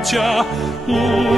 браття, у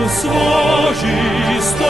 своїй сторонці,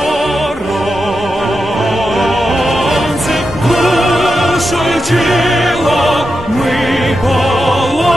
душу й тіло ми положим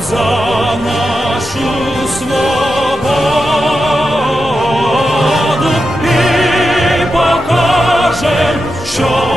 за нашу свободу і покажем, що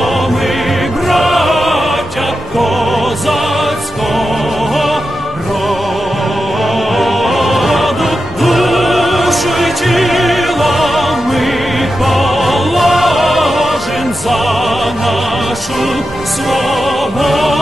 за нашу свободу.